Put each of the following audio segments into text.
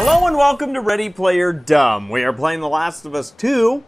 Hello and welcome to Ready Player Dumb. We are playing The Last of Us 2,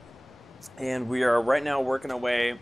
and we are right now working away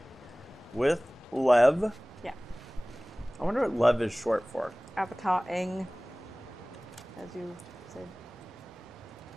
with Lev. Yeah. I wonder what Lev is short for. Avatar Aang, as you said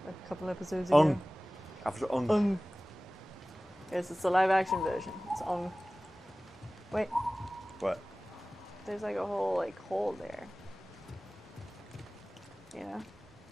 a couple episodes ago. Ung. After Ung. Ung. Yes, it's the live action version. It's Ung. Wait, What? there's like a whole like hole there. You know?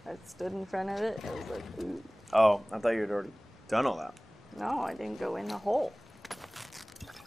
I stood in front of it. It was like, ooh. Oh, I thought you had already done all that. No, I didn't go in the hole.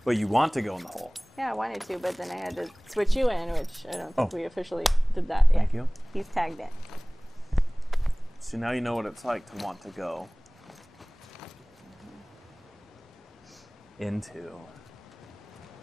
But you want to go in the hole. Yeah, I wanted to, but then I had to switch you in, which I don't think Oh. we officially did that yet. Thank you. He's tagged in. So now you know what it's like to want to go into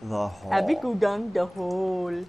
the hole. Have we go down the hole?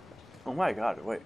Oh my god, wait.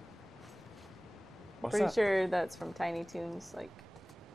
What's Pretty that? sure that's from Tiny Toons, like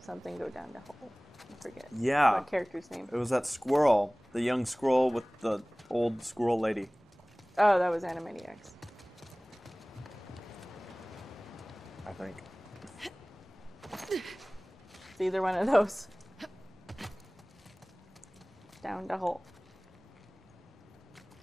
something go down the hole. I forget. Yeah. What character's name? It was that squirrel, the young squirrel with the old squirrel lady. Oh, that was Animaniacs. I think. It's either one of those. Down the hole.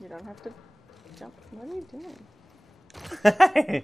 You don't have to jump. What are you doing?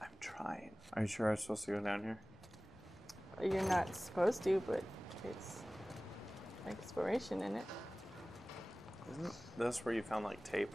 I'm trying. Are you sure I was supposed to go down here? You're not supposed to, but it's exploration in it. Isn't this where you found like tape?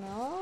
No,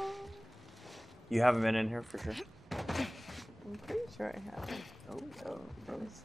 You haven't been in here for sure. I'm pretty sure I have. Oh, Oh, there's,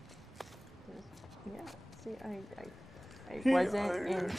there's, yeah. See, I, I, I wasn't in here.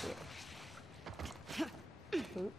Oop.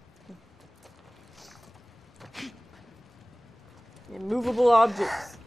Immovable objects.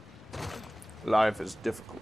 Life is difficult.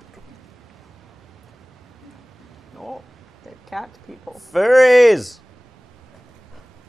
No, they're cat people. Furries!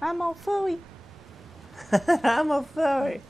I'm all furry. I'm a furry.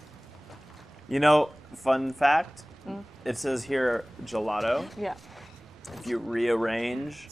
You know, fun fact. Mm. It says here gelato. Yeah. If you rearrange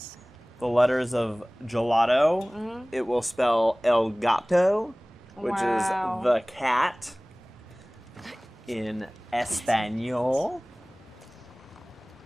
the letters of gelato, Mhm. it will spell El Gato, which Wow. is the cat in Espanol.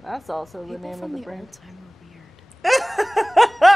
That's also the People name of the the brand. old time are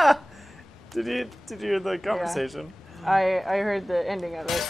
weird. Did you did you hear the conversation? I I heard the ending of it.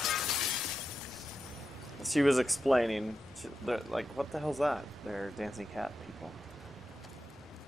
She was explaining, she, like, what the hell's that? They're dancing cat people.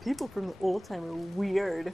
People from the old time are weird.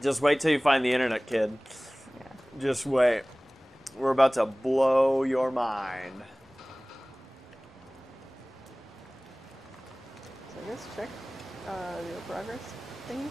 Just wait till you find the internet, kid. Yeah. Just wait. We're about to blow your mind. So I guess check uh, your progress thing.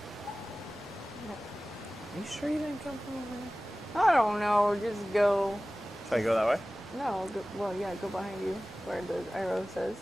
Are you sure you didn't come from over there? I don't know. Just go. Should I go that way? No. Go, well, yeah. Go behind you where the arrow says.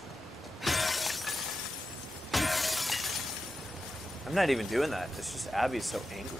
I'm not even doing that. It's just Abby's so angry.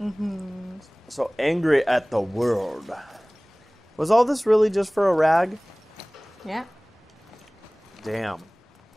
Mm-hmm. So angry at the world. Was all this really just for a rag? Yeah. Damn.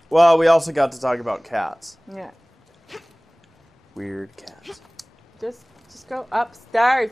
Well, we also got to talk about cats. Yeah. Weird cats. Just just go upstairs.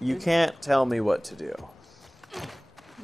You can't tell me what to do.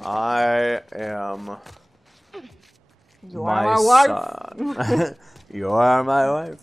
I am You my are my wife. son. you are my wife.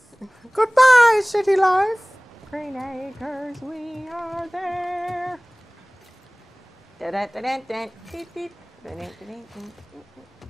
Goodbye, city life. Green Acres, we are there. Beep. Dun-dun-dun-dun-dun.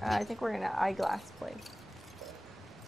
Uh, I think we're in an eyeglass play.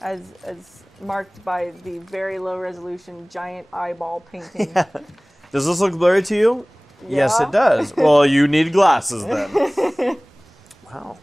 As, as marked by the very low resolution giant eyeball painting. Does this look blurry to you? Yes, it does. Well, you need glasses then. wow.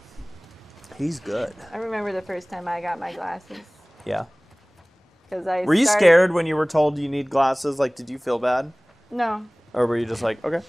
He's good. I remember the first time I got my glasses. Yeah. Cause I Were you started- scared when you were told you need glasses? Like, did you feel bad? No. Or were you just like, okay?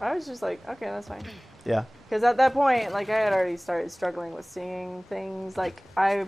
I was just like, okay, that's fine. Yeah. Because at that point, like I had already started struggling with seeing things. Like I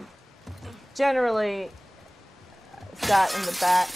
generally sat in the back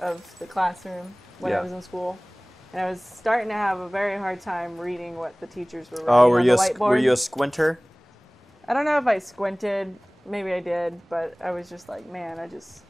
of the classroom when Yeah. I was in school, and I was starting to have a very hard time reading what the teachers were writing Oh, were on you a, the squ- were you a squinter? I don't know if I squinted. Maybe I did, but I was just like, man, I just,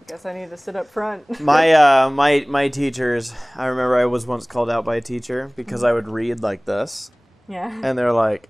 I guess I need to sit up front. my uh, my my teachers. I remember I was once called out by a teacher because I would read like this, yeah. and they're like,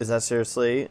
"Is that seriously,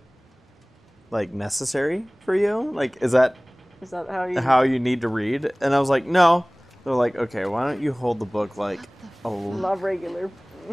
like necessary for you? Like, is that Is that how you? how you need to read, and I was like, no. They're like, okay, why don't you hold the book like a l- Love regular.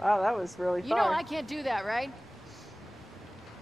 wow, that was really You know. I can't do that, right?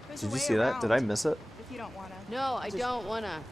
There's Did you way see that? Did I miss it? If you don't wanna. No, I don't wanna.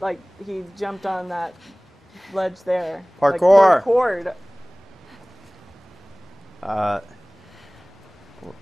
Like he jumped on that ledge there. Parkour. Like, parkoured. Uh,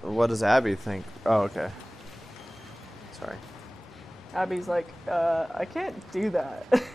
what does Abby think? Oh, okay. Sorry. Abby's like, uh, I can't do that.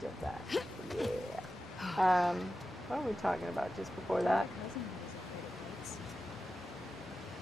Get that. Yeah. Um, what were we talking about just before that?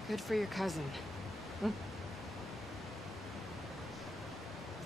Good for your cousin.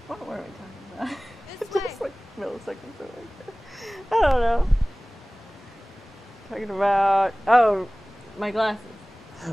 What were we talking about? This just like milliseconds away. I don't know. Talking about oh, my glasses.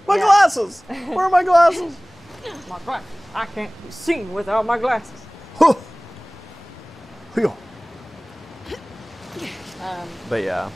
My Yeah. glasses. Where are my glasses? My glasses. I can't be seen without my glasses. Huh. Hyo. Um, But yeah.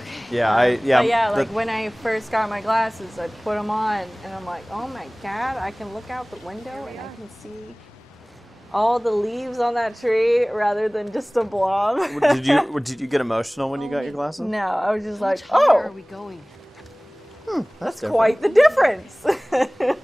Okay. Yeah, I yeah. but yeah, the- like when I first got my glasses, I put them on, and I'm like, oh my god, I can look out the window and I can see all the leaves on that tree rather than just a blob. did you did you get emotional when you got your glasses? no, I was just How like, much higher are oh, we going? That's different. quite the difference.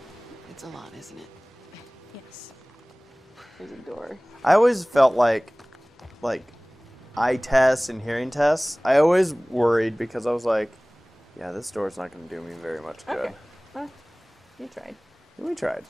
It's a lot, isn't it? Yes. There's a door. I always felt like, like, eye tests and hearing tests. I always worried because I was like, yeah, this door's not going to do me very much good. Okay. Well, you tried. We tried,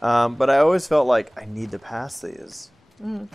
um, but I always felt like I need to pass these. Mm.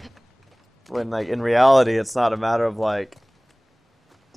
When like in reality, it's not a matter of like,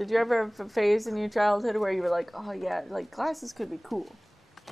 Did you ever have a phase in your childhood where you were like, oh yeah, like glasses could be cool?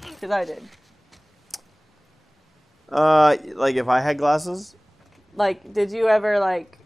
Because I did. uh, like if I had glasses, Like, did you ever like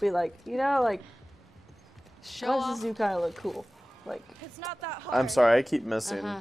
be like, you know, like Show glasses off. do kind of look cool? Like, It's not that hard. I'm sorry, I keep missing. Uh-huh.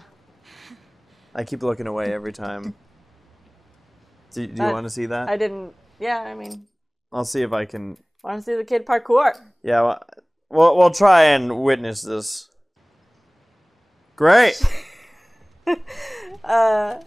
I keep looking away every time. Do, do you Uh, want to see that? I didn't. Yeah, I mean, I'll see if I can. want to see the kid parkour? Yeah, well, we'll, we'll try and witness this. Great. Uh,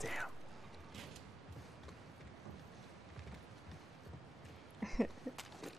Damn.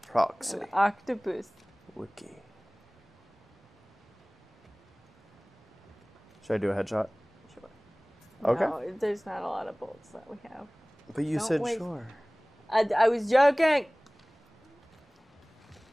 Proxy. an octopus. Wiki. Should I do a headshot? Sure. Okay. No, there's not a lot of bolts that we have. But you Don't said wait. sure. I, I was joking.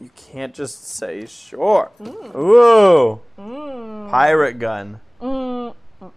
You can't just say sure. Ooh. Mm, Pirate gun. mm, mm.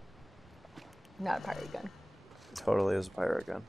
Not a pirate gun. Totally is a pirate gun.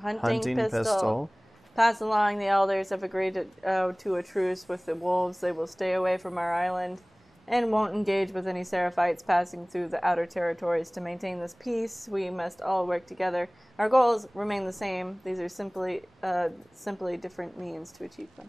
Hunting, Hunting pistol. pistol. Pass along, the elders have agreed to, uh, to a truce with the wolves. They will stay away from our island and won't engage with any Seraphites passing through the outer territories. To maintain this peace, we must all work together. Our goals remain the same. These are simply, uh, simply different means to achieve them.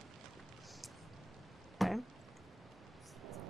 Okay.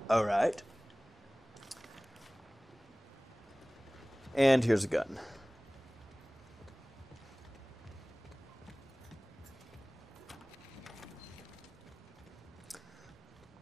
All right. And here's a gun.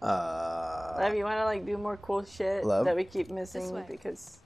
Uh, Lev, you want to like do more cool shit Lev? that we keep missing because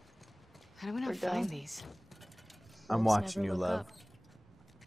How do we not We're done. find these? I'm watching you, Lev. up.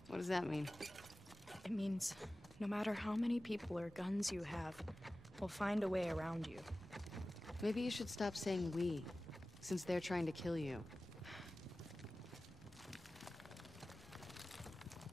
What does that mean? It means no matter how many people or guns you have, we'll find a way around you. Maybe you should stop saying we, since they're trying to kill you.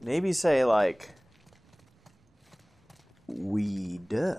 Maybe say like we duh.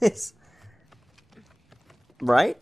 It's- right?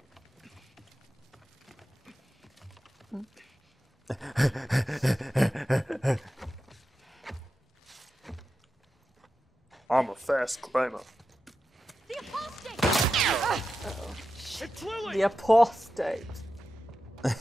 I'm a fast climber. The apostate.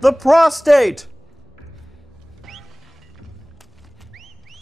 The prostate.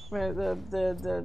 Where the the the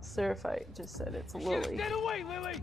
Seraphite just said it's Lily. Get away, Lily!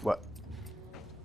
What?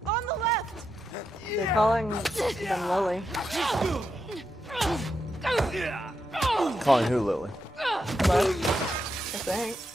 On the left! They're calling them Lily. Calling who Lily? Left, I think.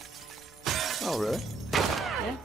Oh really? Yeah.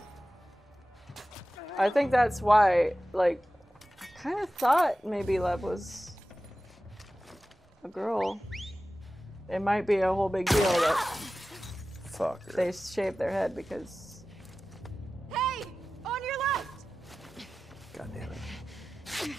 I think that's why, like, I kind of thought maybe Lev was a girl. It might be a whole big deal that Fucker. they shaved their head because Hey! On your left! God damn it.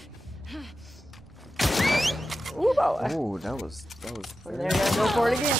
ooh, boy. Oh, that was that was. And Very... they're gonna go for it again.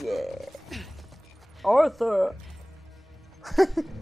Yeah. Arthur.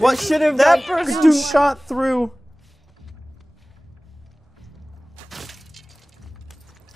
What should have that person dude shot through?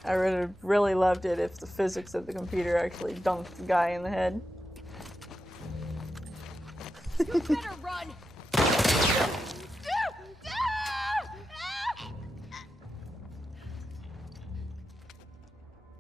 I would have really loved it if the physics of the computer actually dunked the guy in the head. You better run!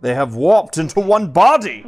They have warped into one body.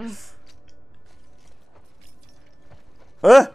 Huh?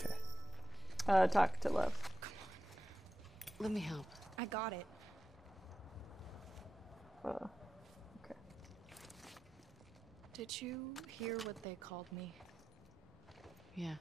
Okay. Uh, talk to Lev. Let me help. I got it. Uh, okay. Did you hear what they called me? Yeah.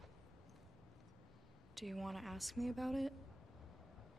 Do you want to ask me about it?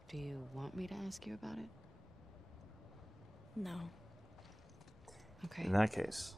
Do you want me to ask you about it? No. Okay. In that case,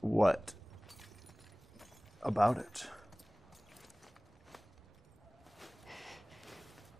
what about it?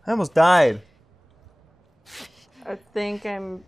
I almost died. I think I'm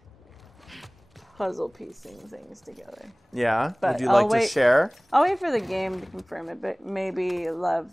puzzle piecing things together. Yeah. But Would you I'll like to wait- share? I'll wait for the game to confirm it, but maybe Lev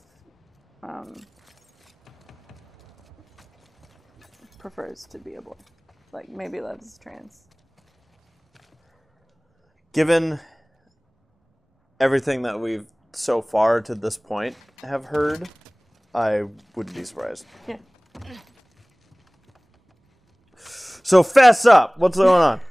um, prefers to be a boy. Like maybe Lev's trans. Given everything that we've so far to this point have heard, I wouldn't be surprised. Yeah. So fess up. What's going on?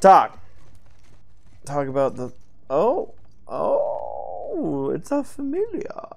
Talk. Talk about the. Oh, oh, it's a familiar. All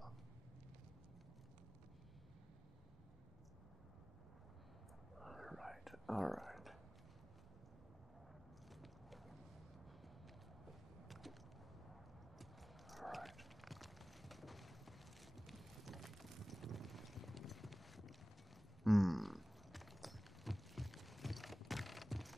right. All right.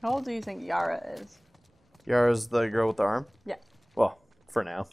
How old do you think Yara is? Yara's the girl with the arm. Yeah. Well, for now.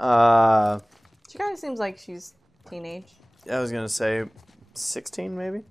Uh, She kind of seems like she's teenage. I was gonna say, sixteen maybe.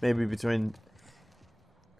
Maybe between.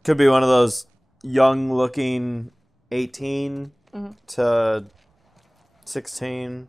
Could be one of those young-looking, 18 to sixteen.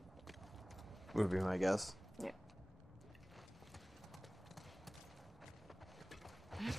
Would be my guess. Yeah.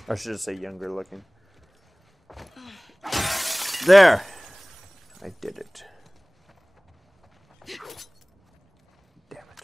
I should just say younger looking. There. I did it. Damn it.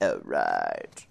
All right.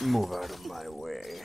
Move out of my way.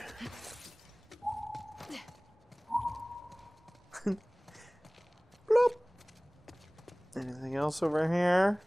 Anything else over here?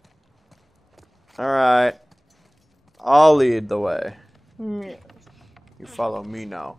All right. I'll lead the way. Yeah. You follow me now.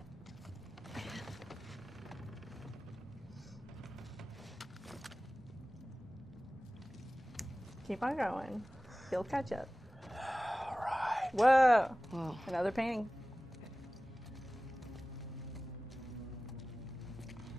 Keep on going. He'll catch up. All right. Whoa! Whoa. Another painting.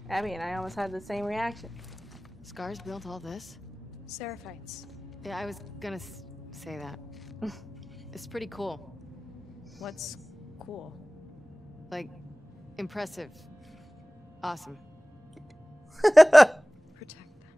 Abby and I almost had the same reaction. Scars built all this? Seraphites. Yeah, I was gonna s- say that. it's pretty cool. What's cool? Like, impressive. Awesome. Protect them.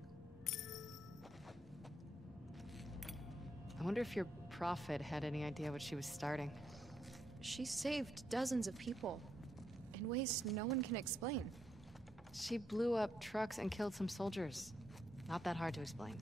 I wonder if your prophet had any idea what she was starting. She saved dozens of people in ways no one can explain. She blew up trucks and killed some soldiers. Not that hard to explain.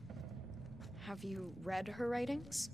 Have you read her writings?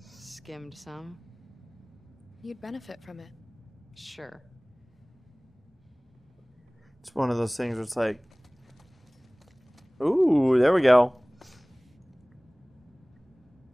Skimmed some? You'd benefit from it. Sure. It's one of those things where it's like, ooh, Ooh, there we go.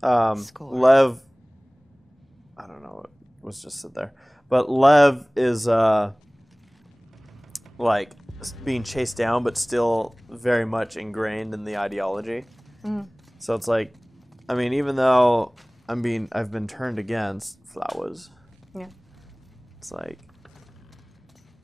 Um, Score. Lev. I don't know. It was just sit there, but Lev is uh, like being chased down, but still very much ingrained in the ideology. So it's like, I mean, even though I'm being, I've been turned against flowers. Yeah. It's like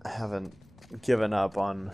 I haven't given up on.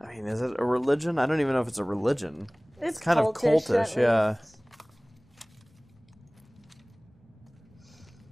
I mean, is it a religion? I don't even know if it's a religion. It's, kind of cultish, at cultish, yeah. least.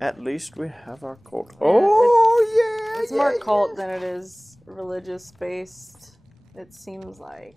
At least we have our cult. Yeah, oh yeah, It's yeah, more yeah. cult than it is religious based. It seems like.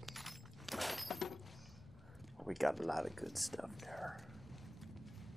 We got a lot of good stuff there.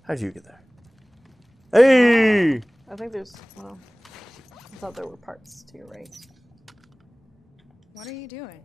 How'd you get there? Hey! I think there's. Well, I thought there were parts to your right. What are you doing?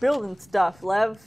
Building stuff, Lev.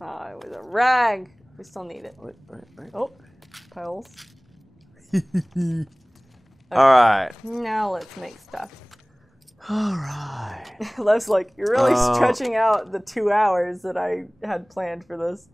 Ah, it was a rag. We still need it. Wait, wait, wait. Oh, piles. All right. Now let's make stuff. All right. Lev's like, you're really Oh. stretching out the two hours that I had planned for this.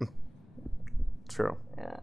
True. Yeah.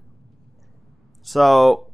So,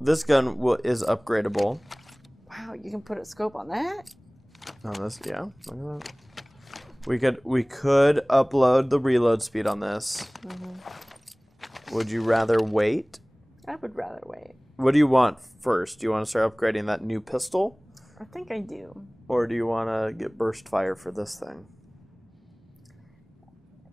this gun is upgradable. Wow, you can put a scope on that? On this, yeah. Look at that. We could we could upload the reload speed on this. Mm-hmm. Would you rather wait? I would rather wait. What do you want first? Do you want to start upgrading that new pistol, I think I do. or do you want to get burst fire for this thing?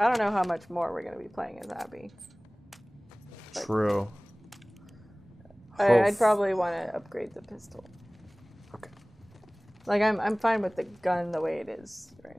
I don't know how much more we're going to be playing as Abby. True. I, I'd probably want to upgrade the pistol. Okay. Like, I'm, I'm fine with the gun the way it is right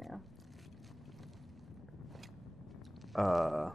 now. Uh.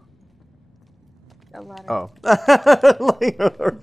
A ladder. Oh. I'll go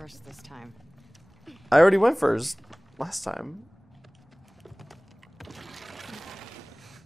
first this time. I already went first last time.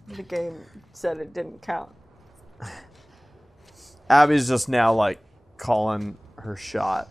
The game said it didn't count. Abby's just now like calling her shot.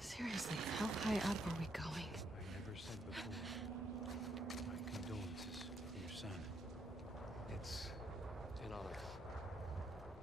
Seriously, how high up are we going? I never said before. My condolences for your son. It's an honor.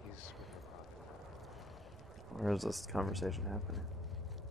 He's with your father. Where is this conversation happening?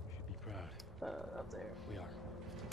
You should be proud. Uh, up there. We are.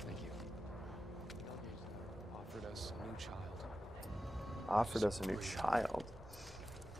Thank you. Offered us a new child. Offered us a new child.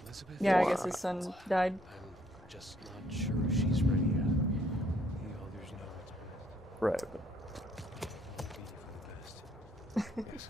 Elizabeth? Yeah, I guess his son died. I'm just not sure she's ready yet. The elders know what's best. Right. but- Be for the best. Yes.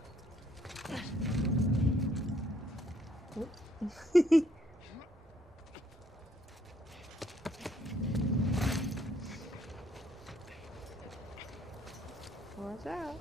Watch out.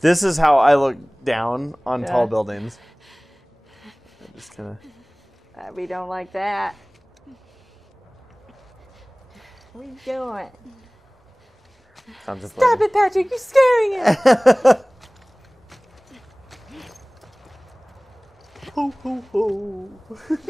This is how I look down on Yeah. tall buildings. I'm just kind of. Abby don't like that. What are you doing? Stop it, Patrick! You're scaring him! ho ho ho.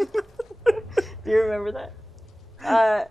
Do you remember that? Uh,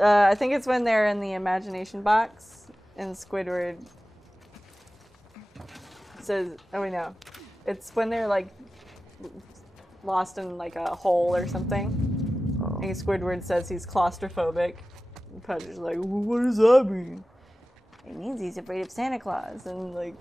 uh, I think it's when they're in the imagination box and Squidward says, "Oh wait, no, it's when they're like lost in like a hole or something." And Squidward says he's claustrophobic. And Patrick's like, well, "What does that mean?" It means he's afraid of Santa Claus, and like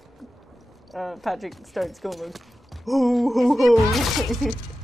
uh, Patrick starts going like, "Ho ho ho."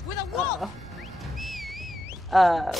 With a wolf! uh,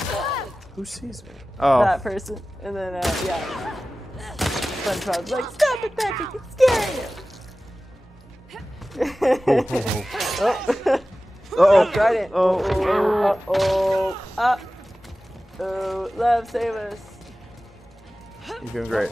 Who sees me? Oh. that person. And then, uh, yeah. SpongeBob's like, stop it, Patrick, it's scaring him. Oh. Oh. right in. Oh. Uh oh. Uh oh. oh. Lev, save us. You're doing great.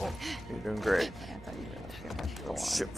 You're doing great. I thought you were gonna go on. Shit.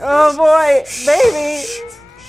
Oh boy, baby!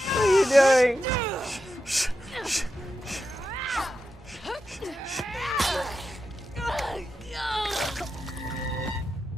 What are you doing?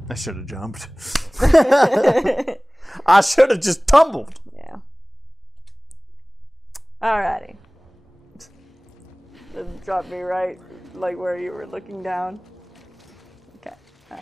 I should have jumped. I should have just tumbled. Yeah. Alrighty. Then drop me right, like where you were looking down. Okay. Uh,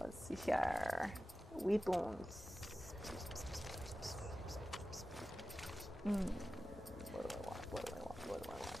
let's see here. Weapons. Hmm. What do I want? What do I want? What do I want?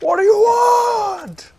What do you want?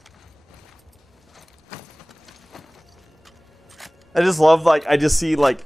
I just love like I just see like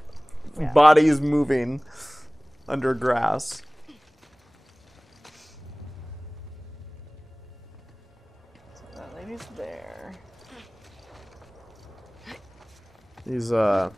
Yeah. bodies moving under grass. So that lady's there. These uh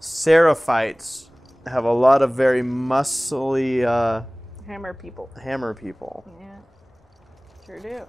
Seraphites have a lot of very muscly uh, Hammer people. hammer people. Yeah. Sure do.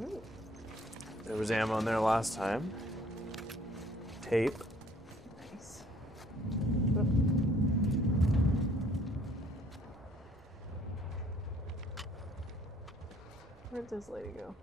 Ooh. There was ammo in there last time. Tape. Nice. Where'd this lady go?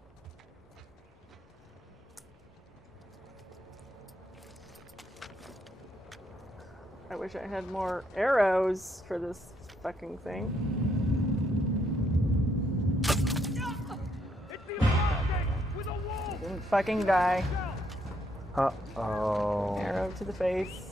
I wish I had more arrows for this fucking thing. Fucking die. Uh oh. Arrow to the face.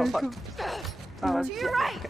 Oh, fuck. Oh, that's- You're right.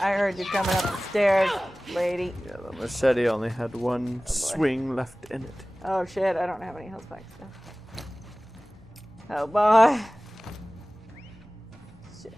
I heard you coming up the stairs, lady. yeah, the machete only had one oh, swing left in it. Oh shit, I don't have any health packs though. Oh boy. Shit.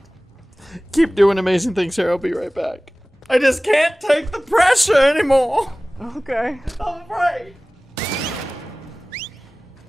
Keep doing amazing things here. I'll be right back. I just can't take the pressure anymore. Okay. I'm afraid.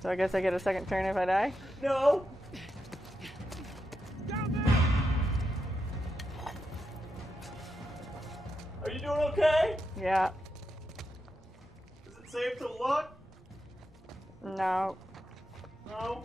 So I guess I get a second turn if I die? No. Are you doing okay? Yeah. Is it safe to look? No. No.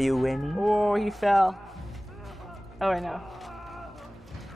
You winning? Oh, he fell. Oh, I know.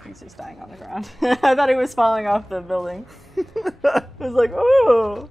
He's just dying on the ground. I thought he was falling off the building. I was like, oh.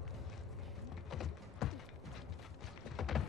That's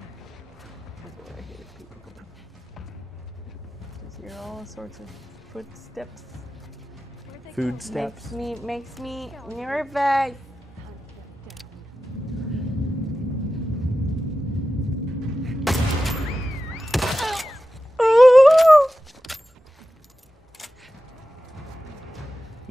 why I hated people. Just hear all sorts of footsteps. Food steps. Makes me makes me nervous.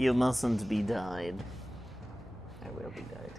You mustn't be died. I will be died.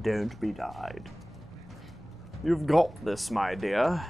Don't be died. You've got this, my dear.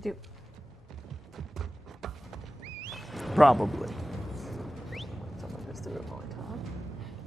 Do Probably. someone just threw a Molotov?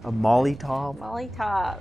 A Molotov? Molotov.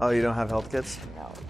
Oh, you don't have health kits? No.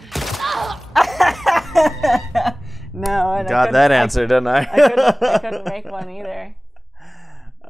no, I Got couldn't- that I- answer, didn't I? I couldn't, I couldn't make one either.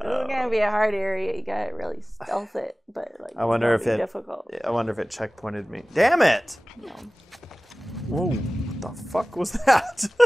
It was gonna be a hard area. You gotta really stealth it, but like I wonder if it. difficult. I wonder if it checkpointed me. Damn it! No. Whoa! What the fuck was that?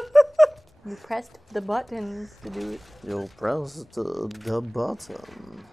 You pressed the buttons to do it. You pressed the, the button.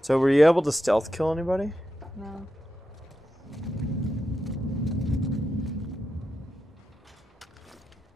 So, were you able to stealth kill anybody? No.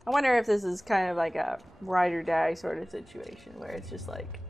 I wonder if this is kind of like a ride or die sort of situation where it's just like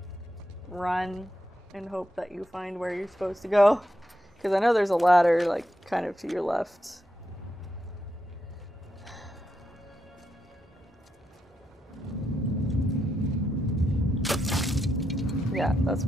run and hope that you find where you're supposed to go. Because I know there's a ladder, like, kind of to your left. Yeah, that's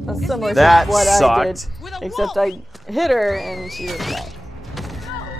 that's similar That to what I did. sucked. Except. I hit her and she didn't die.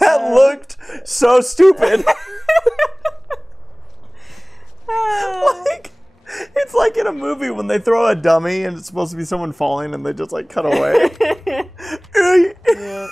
That uh, looked so stupid. like it's like in a movie when they throw a dummy and it's supposed to be someone falling and they just like cut away.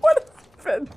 what happened?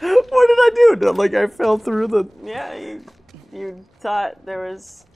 What did I do? Did, Like I fell through the Yeah, you you thought there was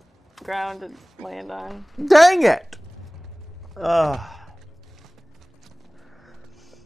ground to land on. Dang it! Ugh.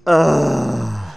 Ugh.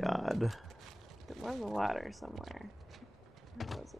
God. There was a ladder somewhere. Where was it?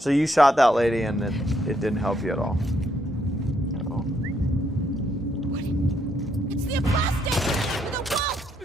So you shot that lady and it, it didn't help you at all. No. It's the apostate with a wolf.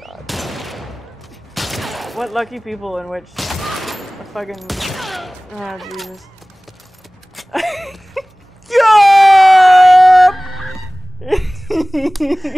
God. What lucky people in which a fucking oh Jesus.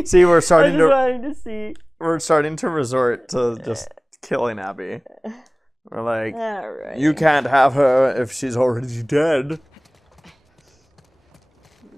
See, we're I starting just to to see. we're starting to resort to just killing Abby. We're like, Alright. you can't have her if she's already dead. There's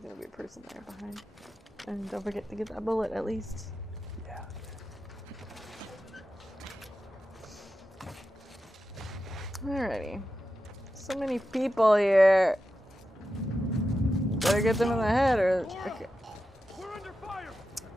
gonna be a person there behind. And don't forget to get that bullet at least. Yeah. Alrighty. So many people here. Better get them in the head or. Okay. We're under fire.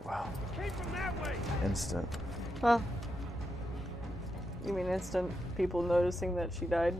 Wow. Came from that way. Instant. Well. You mean instant people noticing that she died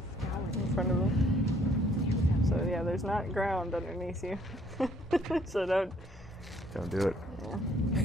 in front of them? So yeah, there's not ground underneath you. so don't. Don't do it.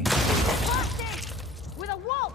Apostate with a wolf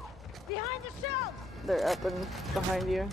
behind the shelves. They're up and behind you.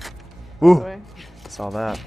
Ooh, Away. saw that.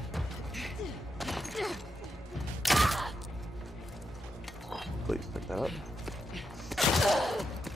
Please pick that up.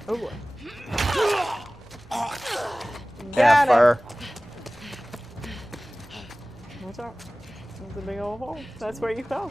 Oh boy. Yeah, Got it. What's up? There's a big old hole. That's where you fell.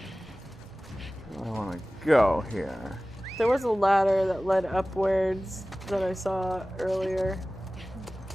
I want to go here. There was a ladder that led upwards that I saw earlier.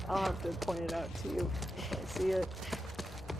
I'll have to point it out to you if I see it.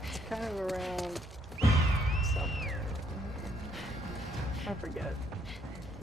It's kind of around somewhere. I forget.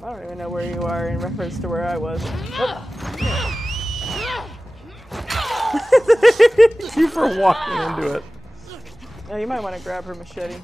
I don't even know where you are in reference to where I was. you for walking into it. Yeah, you might want to grab her machete.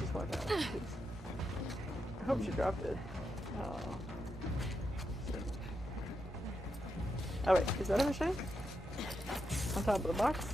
Just walk out. I hope she dropped it. Oh. Oh wait, is that a machete? On top of the box?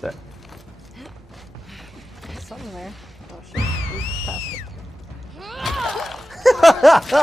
There. There's something there. Oh shit, we passed it.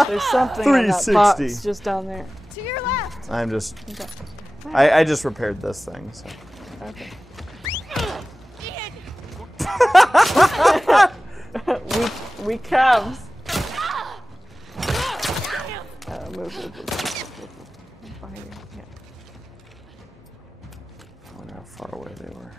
There's something in that 360. box just down there. To your left. I'm just. Okay. I, I just repaired this thing. So. Okay. Ian. weak, weak calves. Uh, move, move, move, move, move, move. Behind you. Yeah. I wonder how far away they were.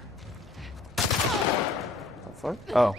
The fuck? Oh,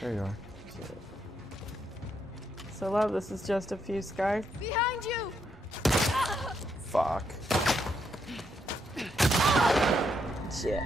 there you are. So, Lev, this is just a few scars. Behind you. Fuck. Shit.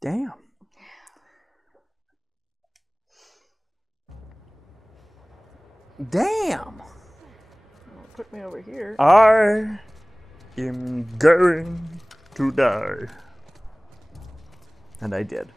Damn. Damn. Put me over here. I am going to die. And I did.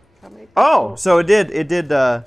Oh, so it did. It did uh,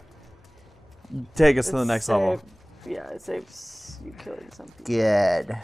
take us to the It next level. Yeah, it saves you killing some people. Good.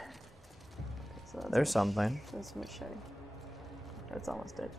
So There's something. That's a machete. That's almost dead.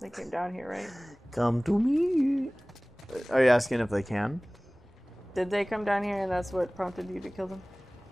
They came down here, right? Come to me. Are you asking if they can? Did they come down here and that's what prompted you to kill them?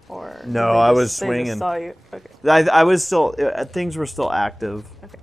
or No, I just- was they swinging. Just saw you. Okay. I, I was still uh, things were still active, Okay.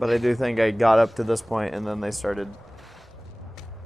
But I do think I got up to this point and then they started.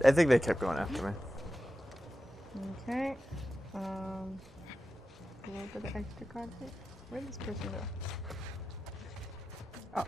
I think they kept going after me. Okay. Um, a little bit of extra card here. Where did this person go? Oh.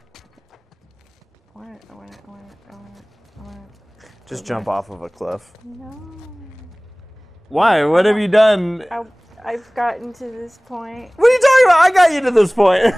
I want it, I want it, I want it, I want it, I want it. Just Okay. jump off of a cliff. No. Why? What have you done? I, I've gotten to this point. What are you talking about? I got you to this point.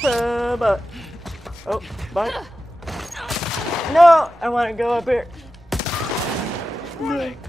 Uh, but. Oh, but. No! I want to go up here.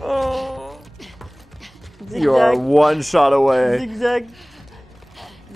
Oh. you are one shot away. Zigzag.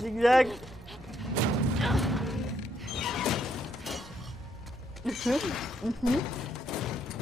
Zigzag.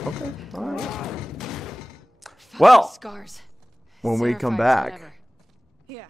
Okay. All right. Well, Scars. when we come back. Yeah.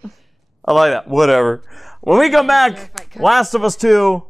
I like that. Whatever. When we come back, Last of Us 2,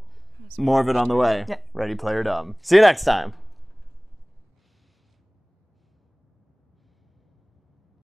more of it on the way. Yeah. Ready Player Dumb. See you next time.